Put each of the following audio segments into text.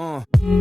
Uh.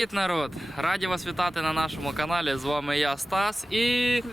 Привіт, народ! Раді вас вітати на нашому каналі. З вами я, Стас і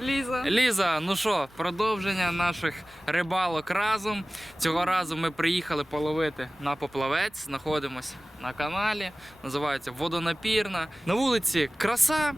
Ліза. Ліза. Ну що, продовження наших рибалок разом. Цього разу ми приїхали половити на поплавець. Знаходимось на каналі. Називається Водонапірна. На вулиці краса,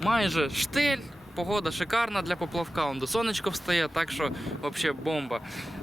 майже штиль. Погода шикарна для поплавка. Он до сонечко встає, так що взагалі бомба.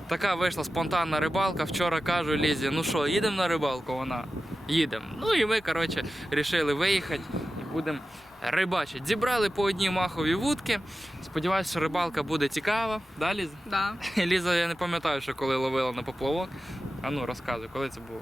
Така вийшла спонтанна рибалка. Вчора кажу Лізі, ну що, їдемо на рибалку? Вона їдемо. Ну і ми, коротше, вирішили виїхати і будемо рибачити. Зібрали по одній маховій вудки. Сподіваюся, що рибалка буде цікава. Да, Ліза? Да. Ліза, я не пам'ятаю, що коли ловила на поплавок. А ну розказуй, коли це було?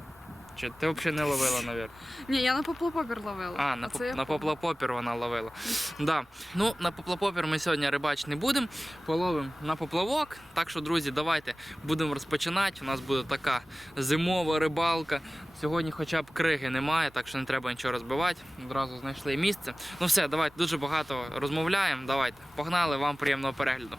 Чи ти взагалі не ловила, навіть? Ні, я на поплопопір ловила. А, на, поп... на пам'ятаю. поплапопір вона ловила. Да. Ну, на поплапопір ми сьогодні рибач не будемо. Половимо на поплавок. Так що, друзі, давайте будемо розпочинати. У нас буде така зимова рибалка. Сьогодні хоча б криги немає, так що не треба нічого розбивати. Одразу знайшли місце. Ну все, давайте дуже багато розмовляємо. Давайте. Погнали, вам приємного перегляду.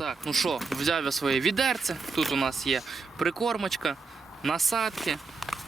Так, ну що, взяв я своє відерце. Тут у нас є прикормочка, насадки.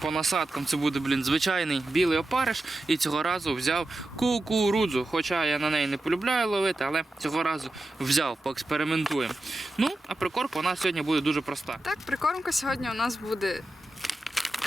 По насадкам це буде, блін, звичайний білий опариш. І цього разу взяв кукурудзу. Хоча я на неї не полюбляю ловити, але цього разу взяв, поекспериментуємо. Ну, а прикормка у нас сьогодні буде дуже проста. Так, прикормка сьогодні у нас буде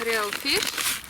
Real Fish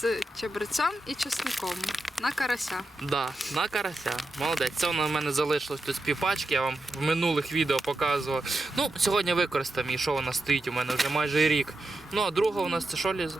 з чебрецем і чесником на карася. Да, на карася. Молодець. Це воно в мене залишилось тут з півпачки, я вам в минулих відео показував. Ну, сьогодні використаємо і що вона стоїть у мене вже майже рік. Ну, а друга у нас це що лізе?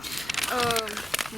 Е,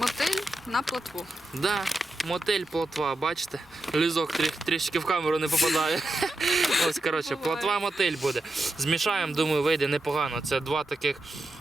мотиль на платву. Да, мотель плотва, бачите? Лізок трішки в камеру не попадає. Ось, коротше, плотва мотель буде. Змішаємо, думаю, вийде непогано. Це два таких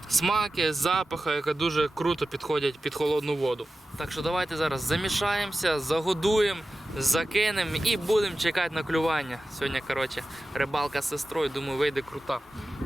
смаки, запахи, які дуже круто підходять під холодну воду. Так що давайте зараз замішаємося, загодуємо, закинемо і будемо чекати на клювання. Сьогодні, коротше, рибалка з сестрою, думаю, вийде крута.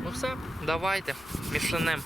Ну все, давайте, мішанем.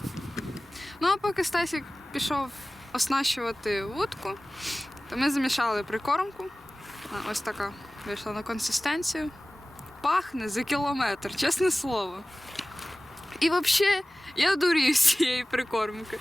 Ну а поки Стасік пішов оснащувати вудку, то ми замішали прикормку. Ось така вийшла на консистенцію. Пахне за кілометр, чесне слово. І взагалі я дурію з цієї прикормки.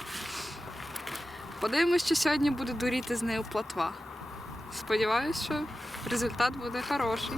Подивимось, чи сьогодні буде дуріти з нею платва. Сподіваюсь, що результат буде хороший.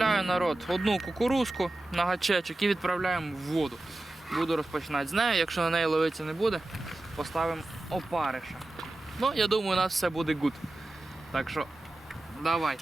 Наживляю народ одну кукурузку на гачечок і відправляємо в воду. Буду розпочинати з нею. Якщо на неї ловитися не буде, поставимо опариша. Ну, я думаю, у нас все буде гуд. Так що, давай.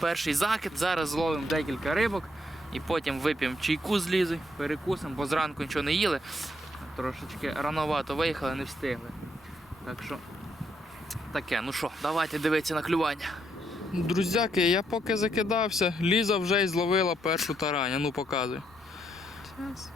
Перший закид, зараз зловимо декілька рибок і потім вип'ємо чайку з лізи, перекусимо, бо зранку нічого не їли. Трошечки рановато виїхали, не встигли. Так що, таке, ну що, давайте дивитися на клювання. Друзяки, я поки закидався, Ліза вже й зловила першу тараня. Ну показуй. Зараз,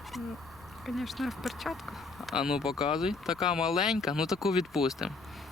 звісно, в перчатках. А ну показуй. Така маленька, ну таку відпустимо.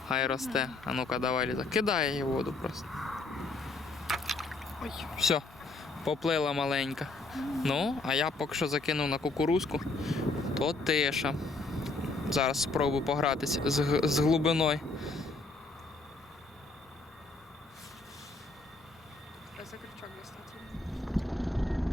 Хай росте. А ну-ка, давай Ліза. Кидай її воду просто. Ой. Все, поплила маленька. Ну, а я поки що закинув на кукурузку, то тиша. Зараз спробую погратися з, з глибиною. За крючок достати.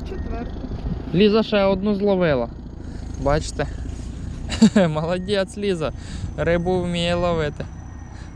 Четверту. Ліза ще одну зловила. Бачите? Молодець, Ліза. Рибу вміє ловити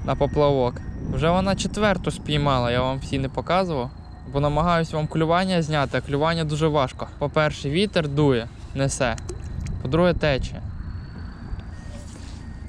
на поплавок. Вже вона четверту спіймала, я вам всі не показував. Бо намагаюся вам клювання зняти, а клювання дуже важко. По-перше, вітер дує, несе. По-друге, тече.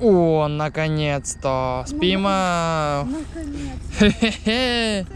О, наконець-то! Спіймав! Наконець. Хе-хе-хе!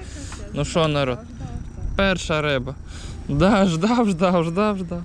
Ну що, народ, перша риба. Да, ждав, ждав, ждав, ждав.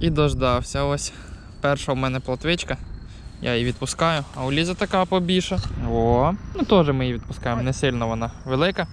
І дождався. Ось. Перша в мене плотвичка. Я її відпускаю, а у Лізи така побільша. О, ну теж ми її відпускаємо, не сильно вона велика.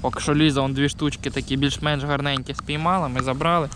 Поки що Ліза он дві штучки такі більш-менш гарненькі спіймала, ми забрали.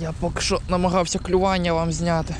Я поки що намагався клювання вам зняти.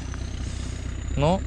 Ну,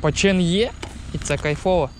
почин є, і це кайфово.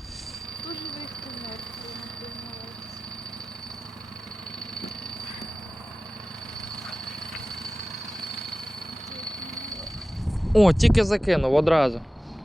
О, тільки закинув одразу.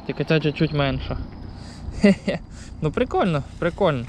Тільки ця чуть-чуть менша. Хе-хе. Ну прикольно, прикольно.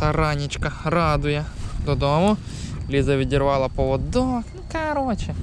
Таранічка радує. Додому. Ліза відірвала поводок. Ну, коротше.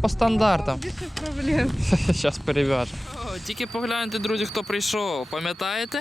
По стандартам. Зараз перев'яжемо. Тільки погляньте, друзі, хто прийшов. Пам'ятаєте?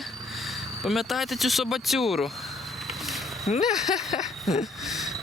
Пам'ятаєте цю собацюру?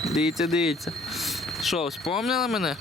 Дивіться, дивіться. Що, вспомнили мене?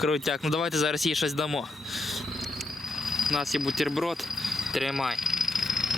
Крутяк, ну давайте зараз їй щось дамо. У нас є бутерброд. Тримай.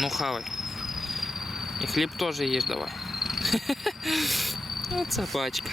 Ну хавай. І хліб теж їж давай. Оце пачка.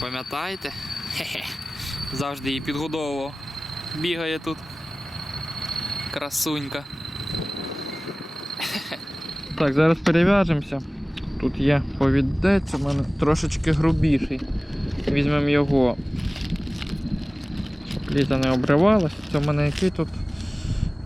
Пам'ятаєте? Завжди її підгодовував. Бігає тут. Красунька. Так, зараз перев'яжемося. Тут є повідець, у мене трошечки грубіший. Візьмемо його. Щоб літа не обривалось. Це в мене який тут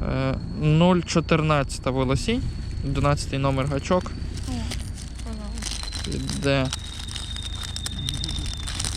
е, 0,14 волосінь. 12 номер гачок. Іде.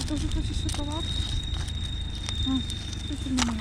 Дуже хочу шоколад. А, ти на мене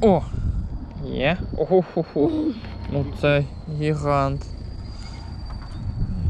О! Є. Охо-хо-хо. Ну це гігант.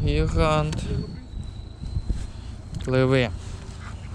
Гігант. Пливи.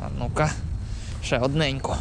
А ну-ка. Ще одненько.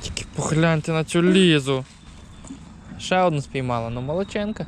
Тільки погляньте на цю лізу. Ще одну спіймала, ну молодченка.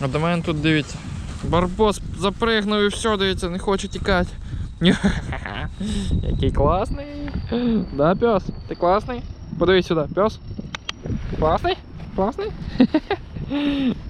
А до мене тут дивіться. Барбос запригнув і все, дивіться, не хоче тікати. Який класний. Да, пес? Ти класний? Подивись сюди, пес. Класний? Класний?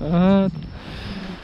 Ага.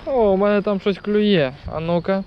О, у мене там щось клює. А ну-ка.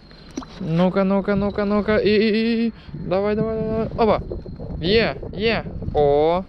Ну-ка, ну-ка, ну-ка, ну-ка. І, і, і. Давай, давай, давай. Опа. Є, є. О.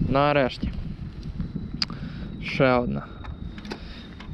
Нарешті. Ще одна.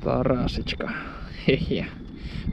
Тарашечка. Хе-хе.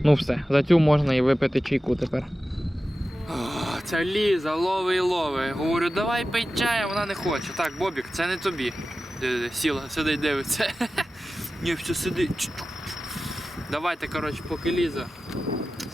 Ну все, за цю можна і випити чайку тепер. Ця Ліза, лови і лови. Говорю, давай пий чай, а вона не хоче. Так, Бобік, це не тобі. Диви, Сіла, сидить, дивиться. Ні, все сидить. Давайте, коротше, поки Ліза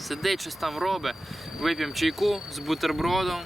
сидить, щось там робить. Вип'ємо чайку з бутербродом.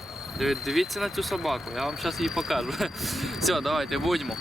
Дивіться на цю собаку, я вам зараз її покажу. Все, давайте, будьмо.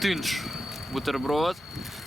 Тинш. Бутерброд.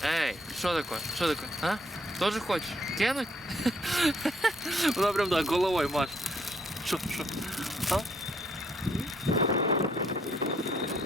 Ей, що таке? Що таке? А? Тоже хочеш? Кинуть? Вона прям так головою маш. Що, що? А?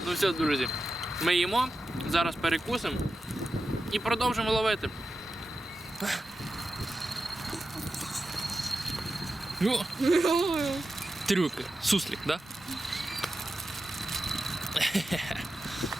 Ну все, друзі. Ми їмо, зараз перекусимо і продовжимо ловити. О, трюки. Суслик, да?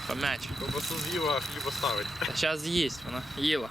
Пом'яч. Ковбасу з'їла, а хліб оставить. Зараз з'їсть, вона їла.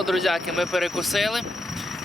Що, друзяки, ми перекусили.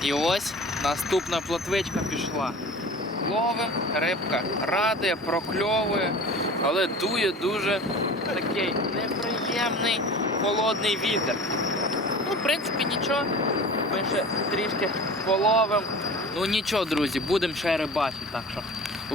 І ось наступна плотвичка пішла. Ловим, рибка радує, прокльовує, але дує дуже такий неприємний холодний вітер. Ну, в принципі, нічого. Ми ще трішки половим. Ну нічого, друзі, будемо ще рибачити. Так що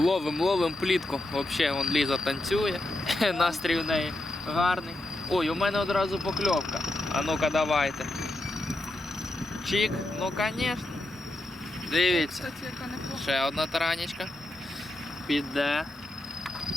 ловим, ловим плітку. Взагалі, вон Ліза танцює. Настрій у неї гарний. Ой, у мене одразу покльовка. А ну-ка, давайте. Чик, ну звісно. Дивіться. Ще одна таранечка. Піде.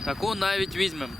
Таку навіть візьмемо.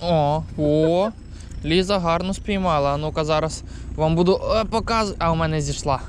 О, о, Ліза гарно спіймала. А ну-ка зараз вам буду е, показувати. А у мене зійшла.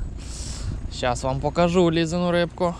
Зараз вам покажу Лізину рибку.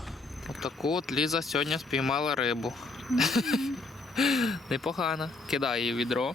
Отаку от Ліза сьогодні спіймала рибу. Непогано. Кидає її в відро.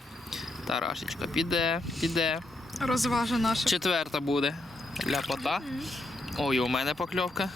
Тарашечка піде, піде. Розважа наша. Четверта буде. Ляпота. Ой, у мене покльовка.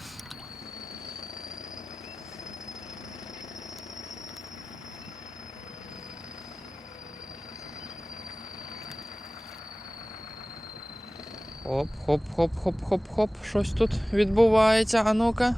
Хоп, хоп, хоп, хоп, хоп, хоп. Щось тут відбувається. А ну-ка.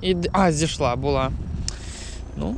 Іди- А, зійшла була. Ну.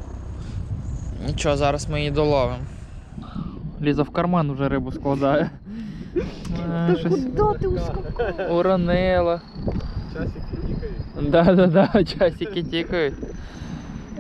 Нічого, зараз ми її доловимо. Ліза в карман вже рибу складає. Е, щось ти ускакав? Уронила. Часики тікають. Да-да-да, часики тікають.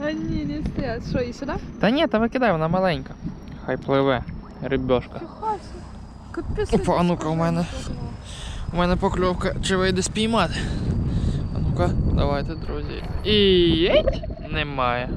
А ні, не стоять. Що, і сюди? Та ні, та викидай, вона маленька. Хай пливе. Рибьошка. Опа, а ну-ка, у мене. У мене покльовка, чи вийде спіймати. А ну-ка, давайте, друзі. І немає.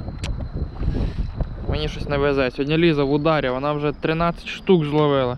Мені щось не везе. Сьогодні Ліза в ударі, вона вже 13 штук зловила.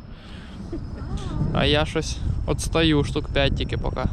А я щось отстаю, штук 5 тільки поки.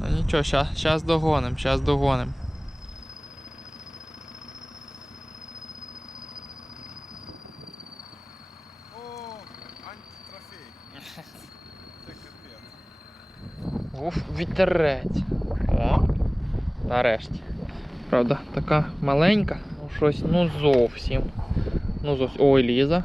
Ну нічого, щас, щас догоним, щас догоним. Уф, вітерець. О, нарешті. Правда, така маленька, ну щось ну зовсім. Ну зовсім. Ой, Ліза.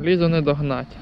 Лізу не догнать.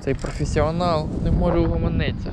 Цей професіонал не може угомонитися.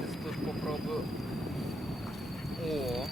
Я щас тут попробую. О,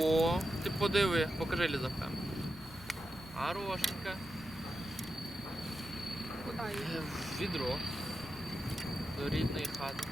о, ти подиви, покажи Ліза в камеру. Хорошенька. Куди її? Е, в Відро. До рідної хати.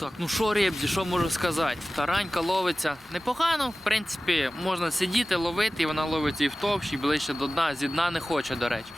Так, ну що, ребзі, що можу сказати? Таранька ловиться непогано, в принципі, можна сидіти, ловити, і вона ловиться і в товщі, і ближче до дна, зі дна не хоче, до речі.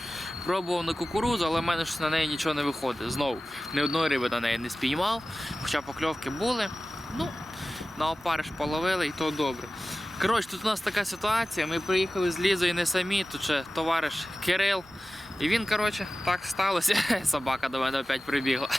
Пробував на кукурузу, але в мене щось на неї нічого не виходить. Знову, ні одної риби на неї не спіймав, хоча покльовки були. Ну, на опариш половили і то добре. Коротше, тут у нас така ситуація. Ми приїхали з Лізою не самі, тут ще товариш Кирил. І він, коротше, так сталося. Собака до мене опять прибігла.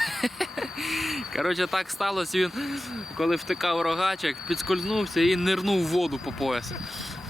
Коротше, так сталося, він, коли втикав рогачик, підскользнувся і нирнув в воду по пояс.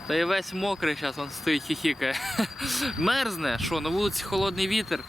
Та й весь мокрий, зараз він стоїть хіхікає. Мерзне, що, на вулиці холодний вітер.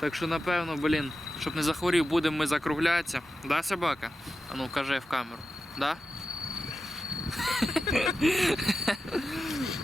Так що, напевно, блін, щоб не захворів, будемо ми закруглятися. Да, собака? А ну кажи в камеру. Да?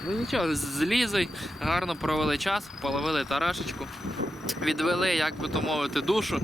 Ну нічого, з гарно провели час, половили тарашечку, відвели, як би то мовити, душу.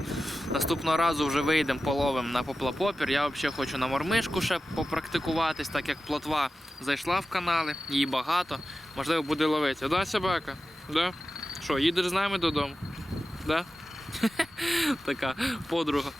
Наступного разу вже вийдемо, половимо на поплапопір. Я взагалі хочу на мормишку ще попрактикуватись, так як плотва зайшла в канали, її багато. Можливо, буде ловитися. Да, собака? Да? Що, їдеш з нами додому? Да? така подруга.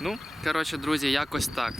Ну, коротше, друзі, якось так.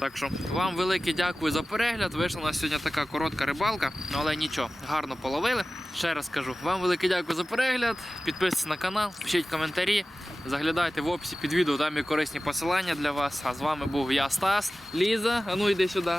Так що вам велике дякую за перегляд. Вийшла у нас сьогодні така коротка рибалка, ну, але нічого, гарно половили. Ще раз кажу, вам велике дякую за перегляд. Підписуйтесь на канал, пишіть коментарі, заглядайте в описі під відео, там є корисні посилання для вас. А з вами був я, Стас. Ліза, а ну йди сюди.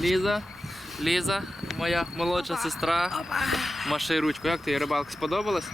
Ліза, Ліза, моя молодша сестра. Маши ручку. Як тобі рибалка сподобалась?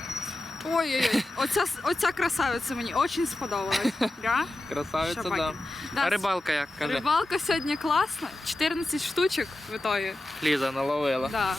Ой-ой-ой, оця, оця красавиця мені дуже сподобалась. Да? Красавиця, Шапаки. да. Да, А рибалка як каже? Рибалка сьогодні класна, 14 штучок в ітогі. Ліза наловила. Да.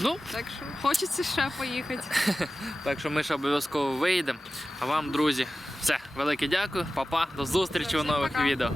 Ну, Так що хочеться ще поїхати. так що ми ж обов'язково вийдемо. А вам, друзі, все, велике дякую, папа, до зустрічі у нових пока. відео.